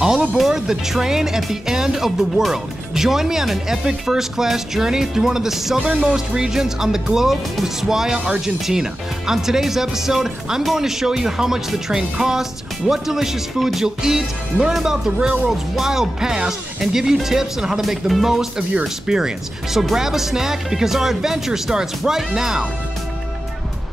All aboard the train at the end of the world. Join me on an epic first class journey through one of the southernmost regions on the globe, Ushuaia, Argentina. On today's episode, I'm going to show you how much the train costs, what delicious foods you'll eat, learn about the railroad's wild past, and give you tips on how to make the most of your experience. So grab a snack because our adventure starts right now.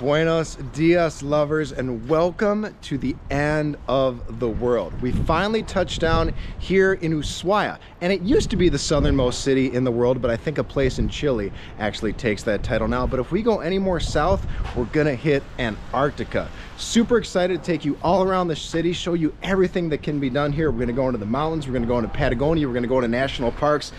Buenos dias, lovers, and welcome to the end of the world. We finally touched down here in Ushuaia, and it used to be the southernmost city in the world, but I think a place in Chile actually takes that title now. But if we go any more south, we're gonna hit Antarctica. Super excited to take you all around the city, show you everything that can be done here. We're gonna go into the mountains, we're gonna go into Patagonia, we're gonna go into national parks.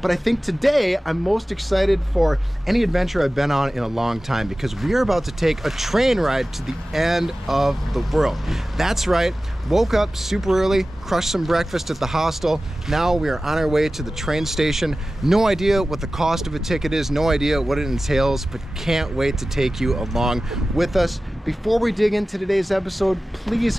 But I think today I'm most excited for any adventure I've been on in a long time because we're about to take a train ride to the end of the world. That's right, woke up super early, crushed some breakfast at the hostel. Now we are on our way to the train station. No idea what the cost of a ticket is, no idea what it entails, but can't wait to take you along with us. Before we dig into today's episode, please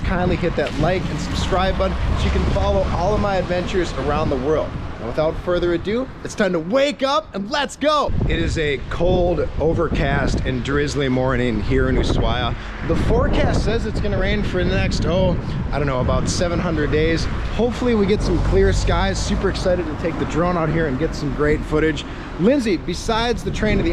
kindly hit that like and subscribe button so you can follow all of my adventures around the world. And without further ado, it's time to wake up and let's go. It is a cold, overcast, and drizzly morning here in Ushuaia. The forecast says it's gonna rain for the next, oh, I don't know, about 700 days. Hopefully we get some clear skies. Super excited to take the drone out here and get some great footage. Lindsay, besides the train to the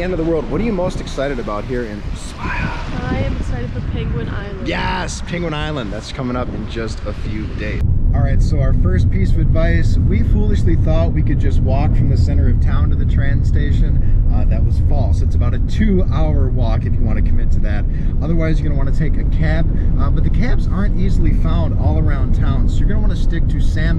end of the world, what are you most excited about here in Ushuaia? I am excited for Penguin Island. Yes, Penguin Island. That's coming up in just a few days. All right, so our first piece of advice, we foolishly thought we could just walk from the center of town to the train station. Uh, that was false. It's about a two hour walk if you want to commit to that. Otherwise, you're going to want to take a cab, uh, but the cabs aren't easily found all around town. So you're going to want to stick to San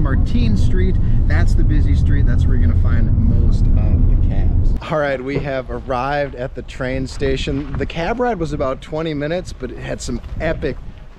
Martin Street. That's the busy street. That's where you're going to find most of the cabs. All right, we have arrived at the train station. The cab ride was about 20 minutes, but it had some epic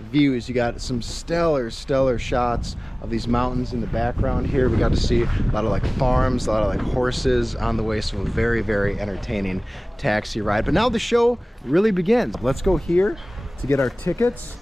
views. You got some stellar, stellar shots of these mountains in the background here. We got to see a lot of like farms, a lot of like horses on the way. So a very, very entertaining taxi ride. But now the show really begins. Let's go here to get our tickets.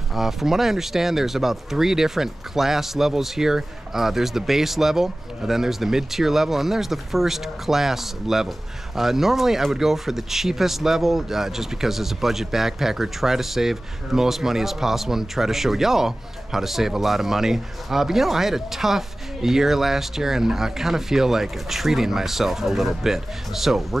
Uh, from what I understand, there's about three different class levels here. Uh, there's the base level, then there's the mid-tier level, and there's the first class level. Uh, normally, I would go for the cheapest level, uh, just because as a budget backpacker, try to save the most money as possible and try to show y'all how to save a lot of money. Uh, but you know, I had a tough year last year, and I kind of feel like treating myself a little bit. So we're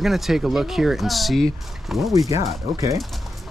gonna take a look here and see what we got. Okay.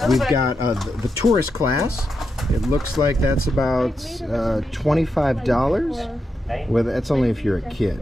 We've got uh, the, the, tourist class. It looks like that's about uh, $25. Well, that's only if you're a kid.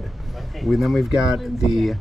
We, then we've got the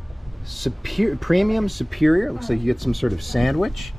premium superior. Looks like you get some sort of sandwich.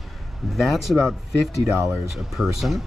That's about $50 a person.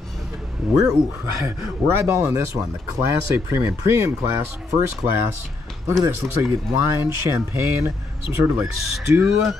We're, ooh, we're eyeballing this one, the Class A Premium. Premium class, first class. Look at this. Looks like you get wine, champagne, some sort of like stew. Uh,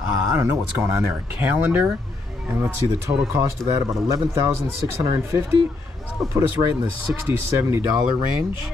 I don't know what's going on there. A calendar. And let's see, the total cost of that, about 11650 So that'll put us right in the 60 $70 range.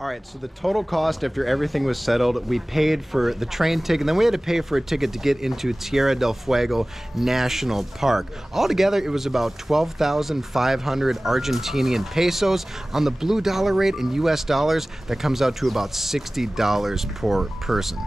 All right, so the total cost after everything was settled, we paid for the train ticket, and then we had to pay for a ticket to get into Tierra del Fuego National Park. Altogether, it was about 12,500 Argentinian pesos. On the blue dollar rate in US dollars, that comes out to about $60 per person.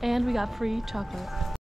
And we got free chocolate.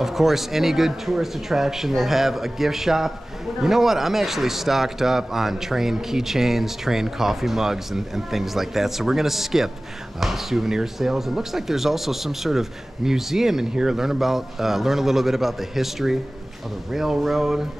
Of course, any good tourist attraction will have a gift shop. You know what? I'm actually stocked up on train keychains, train coffee mugs, and, and things like that. So we're gonna skip uh, the souvenir sales. It looks like there's also some sort of museum in here. Learn about, uh, learn a little bit about the history of the railroad.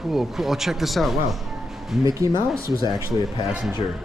Cool, cool. Oh, check this out. Wow, Mickey Mouse was actually a passenger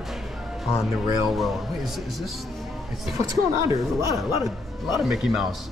on the railroad. Wait, is, is this? Is, what's going on here? There's a lot of, a lot of, a lot of Mickey Mouse.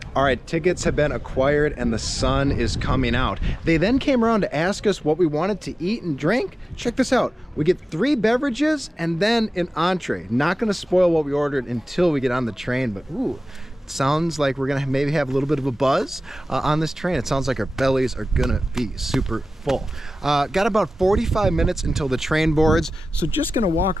All right, tickets have been acquired and the sun is coming out. They then came around to ask us what we wanted to eat and drink. Check this out. We get three beverages and then an entree. Not gonna spoil what we ordered until we get on the train, but ooh, sounds like we're gonna maybe have a little bit of a buzz uh, on this train. It sounds like our bellies are gonna be super full. Uh, got about 45 minutes until the train boards, so just gonna walk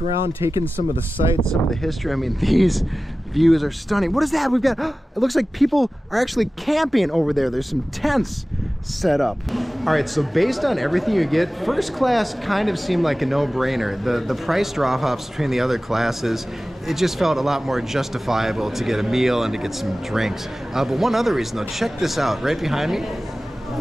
around taking some of the sights, some of the history. I mean, these views are stunning. What is that? We've got, it looks like people are actually camping over there. There's some tents set up. All right, so based on everything you get, first class kind of seemed like a no-brainer. The, the price drop-offs between the other classes, it just felt a lot more justifiable to get a meal and to get some drinks. Uh, but one other reason though, check this out, right behind me,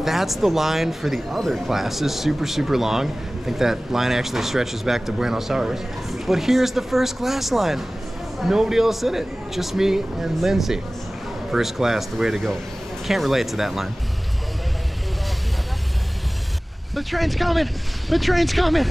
that's the line for the other classes, super, super long. I think that line actually stretches back to Buenos Aires. But here's the first class line. Nobody else in it, just me and Lindsay. First class, the way to go. Can't relate to that line. The train's coming! The train's coming!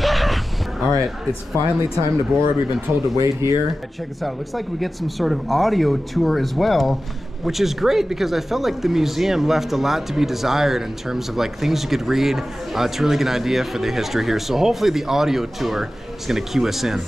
Ah! All right, it's finally time to board. We've been told to wait here. Check this out. It looks like we get some sort of audio tour as well, which is great because I felt like the museum left a lot to be desired in terms of like things you could read uh, to really an idea for the history here. So hopefully the audio tour is going to cue us in.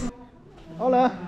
Hola.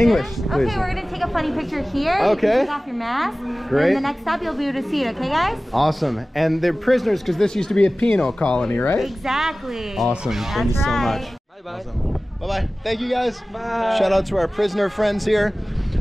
English? English, Okay, please. we're gonna take a funny picture here. You Okay. can take off your mask. Great. And the next stop, you'll be able to see it. Okay, guys? Awesome. And they're prisoners because this used to be a penal colony, right? Exactly. Awesome. That's Thank you so right. much. Awesome. Bye-bye. Thank you guys. Bye. Shout out to our prisoner friends here.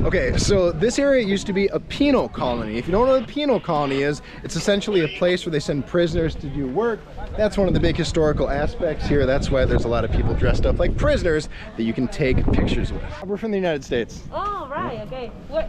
Okay, so this area used to be a penal colony. If you don't know what a penal colony is, it's essentially a place where they send prisoners to do work. That's one of the big historical aspects here. That's why there's a lot of people dressed up like prisoners that you can take pictures with. We're from the United States. Oh, right, okay. We're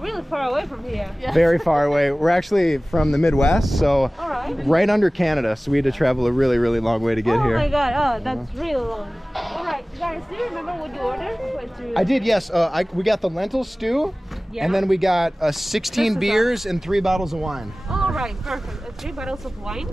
really far away from here. Very far away. We're actually from the Midwest, so All right. right under Canada. So we had to travel a really, really long way to get oh here. Oh my god, oh, that's really long. All right, guys, do you remember what you ordered? What you- I did, yes. Uh, I, we got the lentil stew, Yeah. and then we got uh, 16 This is beers and three bottles of wine. All right, perfect. Uh, three bottles of wine.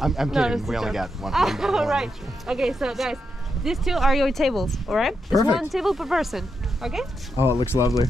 I'm, I'm kidding. it's we only got one. one bottle all of right. wine. Okay, so guys, these two are your tables, all right? Perfect. It's one table per person, okay? Oh, it looks lovely.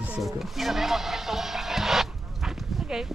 It's so cool. Okay.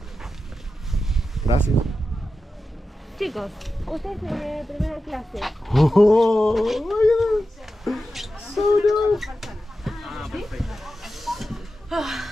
Gracias. Chicos, ustedes de primera clase. Oh, look at this. So dope. Ah,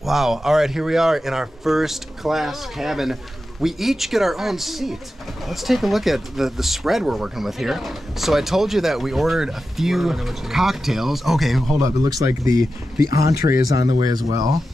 wow. All right, here we are in our first class cabin. We each get our own seat. Let's take a look at the, the spread we're working with here. So I told you that we ordered a few cocktails. Okay, hold up. It looks like the, the entree is on the way as well.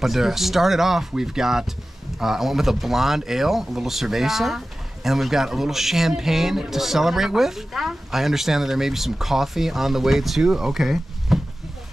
But to start it off, we've got, uh, I went with a blonde ale, a little cerveza, and we've got a little champagne to celebrate with. I understand that there may be some coffee on the way too. Okay.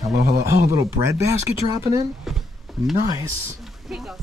Hello, hello. Oh, a little bread basket dropping in. Nice. Chicos.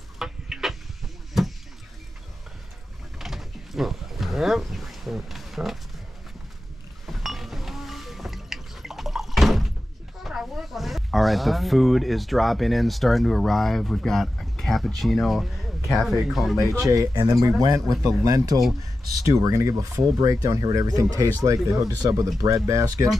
All right, the food is dropping in, starting to arrive. We've got a cappuccino, cafe con leche, and then we went with the lentil stew. We're gonna give a full breakdown here what everything tastes like. They hooked us up with a bread basket.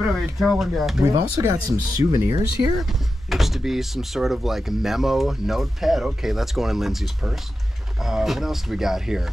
We've also got some souvenirs here. Used to be some sort of like memo notepad. Okay, that's going in Lindsay's purse. Uh, what else do we got here?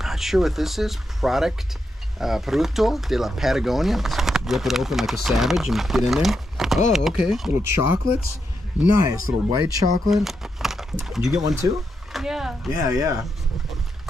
Not sure what this is. Product, uh, Producto de la Patagonia. Let's rip it open like a savage and get in there. Oh, okay. Little chocolates. Nice little white chocolate. Did you get one too? Yeah. Yeah, yeah.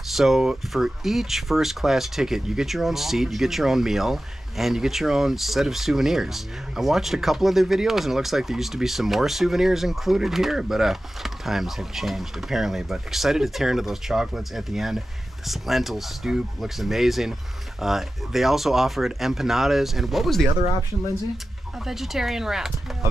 So for each first class ticket, you get your own seat, you get your own meal, and you get your own set of souvenirs. I watched a couple of their videos, and it looks like there used to be some more souvenirs included here, but uh, times have changed apparently. But excited to tear into those chocolates at the end. This lentil stew looks amazing. Uh, they also offered empanadas, and what was the other option, Lindsay? A vegetarian wrap. a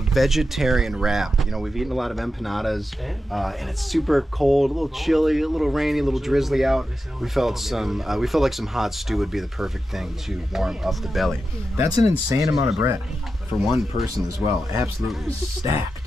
vegetarian wrap. You know, we've eaten a lot of empanadas, uh, and it's super cold, a little chilly, a little rainy, a little drizzly out. We felt some, uh, we felt like some hot stew would be the perfect thing to warm up the belly. That's an insane amount of bread for one person as well. Absolutely stacked.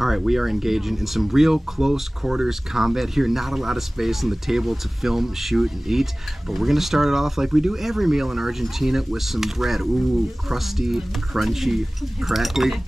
All right, we are engaging in some real close quarters combat here. Not a lot of space on the table to film, shoot, and eat, but we're gonna start it off like we do every meal in Argentina with some bread. Ooh, crusty, crunchy, crackly.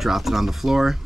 Dropped it on the floor.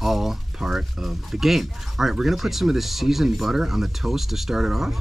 All part of the game. All right, we're gonna put some of this seasoned butter on the toast to start it off.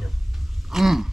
Mmm.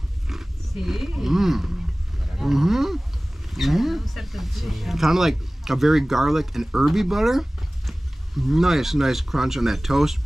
Mmm. Mm-hmm. Mm-hmm. Kind of like a very garlic and herby butter. Nice, nice crunch on that toast.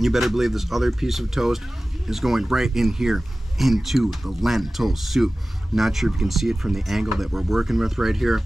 You better believe this other piece of toast is going right in here. into the lentil soup. Not sure if you can see it from the angle that we're working with right here.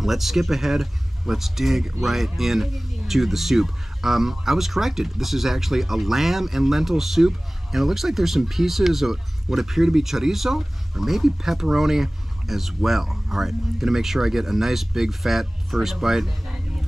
Let's skip ahead. Let's dig right in to the soup. Um, I was corrected. This is actually a lamb and lentil soup, and it looks like there's some pieces of what appear to be chorizo or maybe pepperoni as well. All right, gonna make sure I get a nice big fat first bite.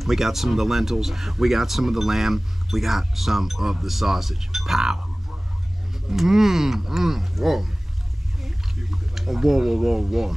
We got some of the lentils, we got some of the lamb, we got some of the sausage. Pow. Mmm, mmm, whoa. Oh, whoa, whoa, whoa, whoa.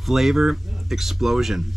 Flavor explosion.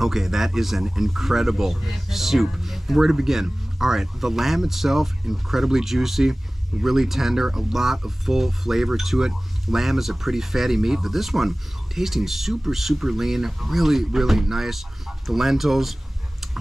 Okay, that is an incredible soup. Where to begin? All right, the lamb itself, incredibly juicy, really tender, a lot of full flavor to it. Lamb is a pretty fatty meat, but this one tasting super, super lean, really, really nice. The lentils,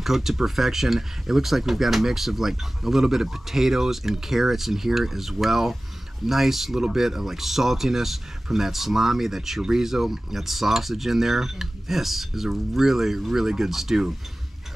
cooked to perfection. It looks like we've got a mix of like a little bit of potatoes and carrots in here as well. Nice little bit of like saltiness from that salami, that chorizo, that sausage in there. This is a really, really good stew.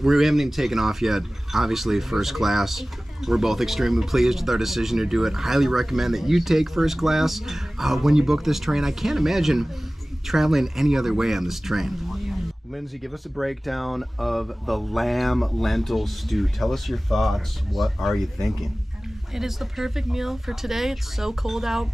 We haven't even taken off yet. Obviously, first class. We're both extremely pleased with our decision to do it. Highly recommend that you take first class uh, when you book this train. I can't imagine traveling any other way on this train. Lindsay, give us a breakdown of the lamb lentil stew. Tell us your thoughts. What are you thinking? It is the perfect meal for today. It's so cold out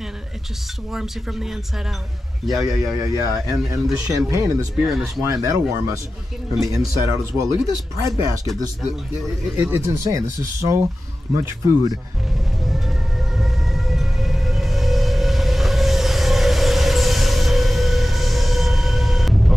and it just warms you from the inside out. Yeah, yeah, yeah, yeah, yeah. And and the champagne and this beer and this wine that'll warm us from the inside out as well. Look at this bread basket. This the, it, it, it's insane. This is so much food.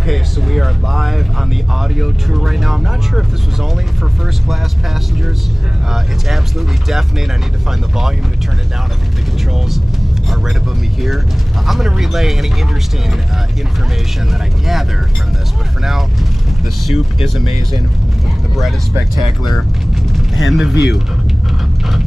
Okay, so we are live on the audio tour right now. I'm not sure if this was only for first class passengers. Uh, it's absolutely deafening. I need to find the volume to turn it down. I think the controls are right above me here. Uh, I'm going to relay any interesting uh, information that I gather from this, but for now, the soup is amazing, the bread is spectacular, and the view.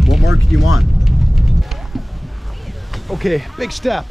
What more could you want? Okay, big step.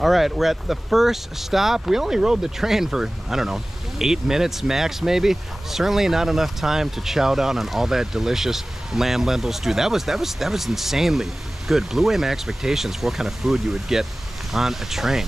All right, we're at the first stop. We only rode the train for, I don't know, eight minutes max maybe. Certainly not enough time to chow down on all that delicious lamb lentil stew. That was, that was, that was insanely good. Blew away my expectations for what kind of food you would get on a train.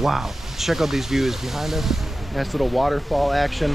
Wow, check out these views behind us. Nice little waterfall action.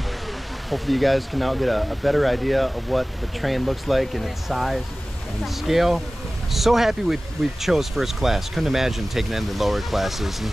Hopefully you guys can now get a, a better idea of what the train looks like in its size and scale. So happy we, we chose first class. Couldn't imagine taking in the lower classes. And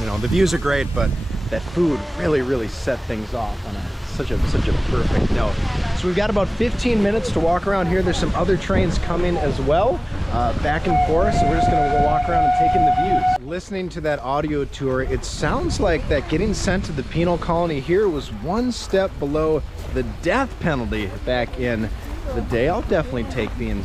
you know, the views are great, but that food really, really set things off on a, such a such a perfect note. So we've got about 15 minutes to walk around here. There's some other trains coming as well, uh, back and forth. So we're just gonna go walk around and take in the views. Listening to that audio tour, it sounds like that getting sent to the penal colony here was one step below the death penalty back in the day. I'll definitely take being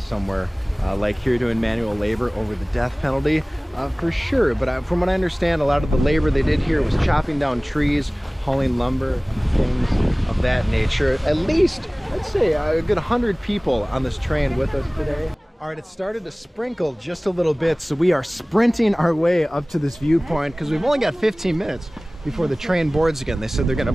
somewhere uh, like here doing manual labor over the death penalty. Uh, for sure but uh, from what I understand a lot of the labor they did here was chopping down trees hauling lumber things of that nature. At least I'd say a good 100 people on this train with us today. All right, it started to sprinkle just a little bit, so we are sprinting our way up to this viewpoint because we've only got 15 minutes before the train boards again. They said they're gonna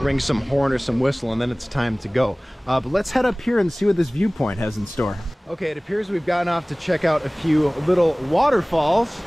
ring some horn or some whistle and then it's time to go. Uh, but let's head up here and see what this viewpoint has in store. Okay, it appears we've gotten off to check out a few little waterfalls.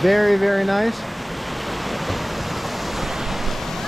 Very, very nice.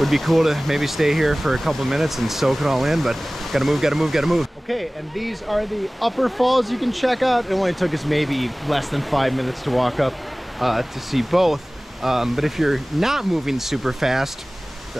Would be cool to maybe stay here for a couple minutes and soak it all in, but gotta move, gotta move, gotta move. Okay, and these are the upper falls you can check out. It only took us maybe less than five minutes to walk up uh, to see both. Um, but if you're not moving super fast,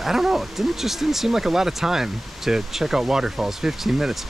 I don't know, it didn't just didn't seem like a lot of time to check out waterfalls. 15 minutes,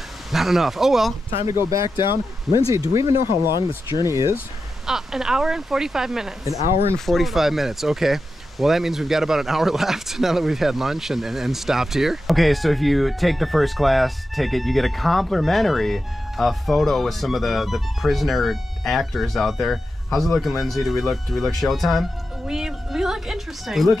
not enough. Oh well, time to go back down. Lindsay, do we even know how long this journey is? Uh, an hour and 45 minutes. An hour and 45 minutes, okay. Well, that means we've got about an hour left now that we've had lunch and, and, and stopped here. Okay, so if you take the first class ticket, you get a complimentary uh, photo with some of the, the prisoner actors out there. How's it looking, Lindsay? Do we look do we look showtime? We we look interesting. We look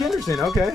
interesting, okay.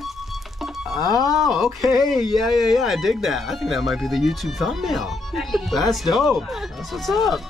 Oh, okay. Yeah, yeah, yeah. I dig that. I think that might be the YouTube thumbnail. That's dope. That's what's up.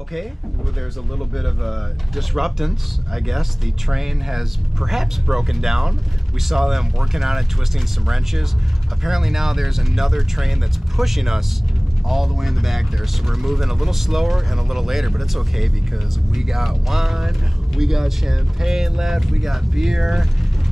Okay, well, there's a little bit of a disruptance, I guess. The train has perhaps broken down. We saw them working on it, twisting some wrenches. Apparently now there's another train that's pushing us all the way in the back there. So we're moving a little slower and a little later, but it's okay because we got wine, we got champagne left, we got beer,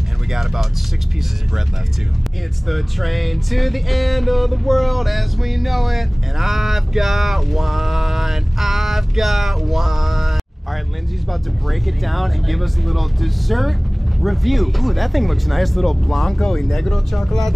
and we got about six pieces of bread left too. It's the train to the end of the world as we know it, and I've got wine, I've got wine. All right, Lindsay's about to break it down and give us a little dessert review. Ooh, that thing looks nice. Little Blanco y Negro chocolate.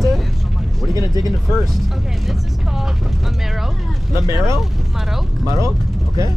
What are you gonna dig into first? Okay, this is called Amaro. Lamero? Marroc. Marroc? Okay.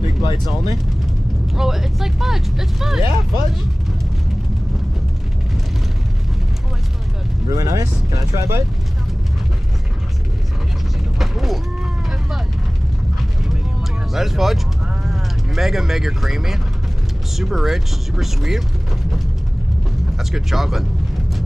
Big bites only. Oh, it's like fudge. It's fudge. Yeah, fudge. Mm-hmm. Oh, it's really good. Really nice. Can I try a bite? Ooh, that is fudge. Mega, mega creamy. Super rich, super sweet. That's good chocolate.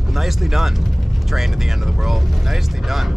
Nicely done. Train to the end of the world. Nicely done.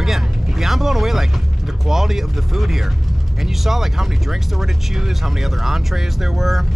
Again, beyond blown away, like the quality of the food here. And you saw like how many drinks there were to choose, how many other entrees there were.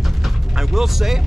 I will say,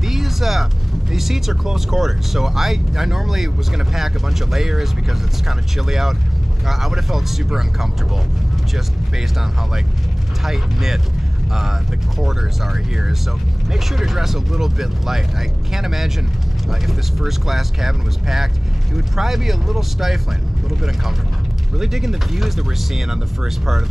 these uh, these seats are close quarters. So I I normally was gonna pack a bunch of layers because it's kind of chilly out. I would have felt super uncomfortable just based on how like tight knit uh, the quarters are here. So make sure to dress a little bit light. I can't imagine uh, if this first class cabin was packed, it would probably be a little stifling, a little bit uncomfortable. Really digging the views that we're seeing on the first part of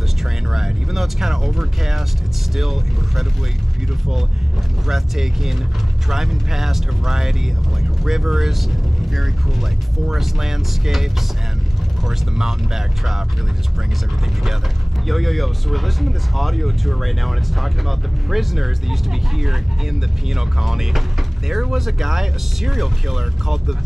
this train ride. Even though it's kind of overcast, it's still incredibly beautiful and breathtaking. Driving past a variety of like rivers, very cool like forest landscapes, and of course the mountain backdrop really just brings everything together. Yo, yo, yo, so we're listening to this audio tour right now and it's talking about the prisoners that used to be here in the penal colony. There was a guy, a serial killer called the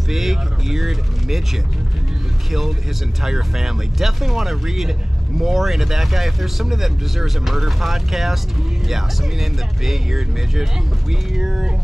Big Eared Midget who killed his entire family. Definitely want to read more into that guy. If there's somebody that deserves a murder podcast, yeah, somebody named the Big Eared Midget. Weird.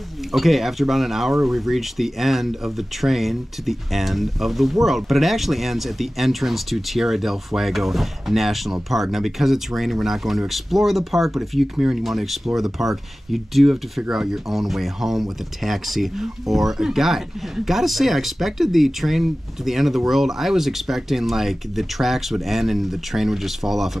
Okay, after about an hour, we've reached the end of the train to the end of the world. But it actually ends at the entrance to Tierra del Fuego National Park. Now, because it's raining, we're not going to explore the park, but if you come here and you want to explore the park, you do have to figure out your own way home with a taxi or a guide. Gotta say, I expected the train to the end of the world. I was expecting, like, the tracks would end and the train would just fall off a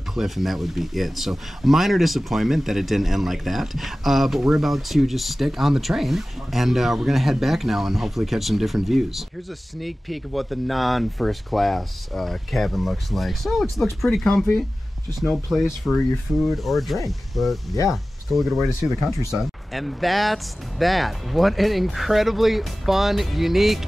cliff and that would be it. So, minor disappointment that it didn't end like that. Uh, but we're about to just stick on the train and uh, we're gonna head back now and hopefully catch some different views. Here's a sneak peek of what the non-first class uh, cabin looks like. So it looks pretty comfy. Just no place for your food or drink, but yeah, still a good way to see the countryside. And that's that. What an incredibly fun, unique,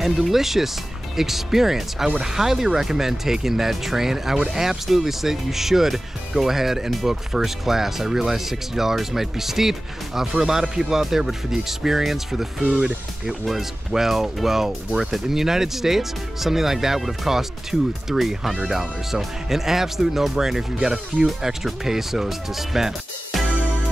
and delicious experience. I would highly recommend taking that train. I would absolutely say you should go ahead and book first class. I realize $60 might be steep uh, for a lot of people out there, but for the experience, for the food, it was well, well worth it. In the United States, something like that would have cost two, three hundred dollars. So an absolute no-brainer if you've got a few extra pesos to spend.